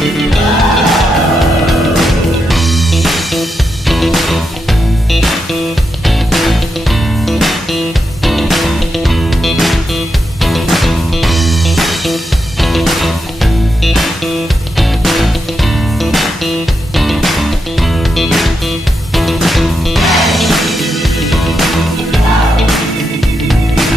Bye.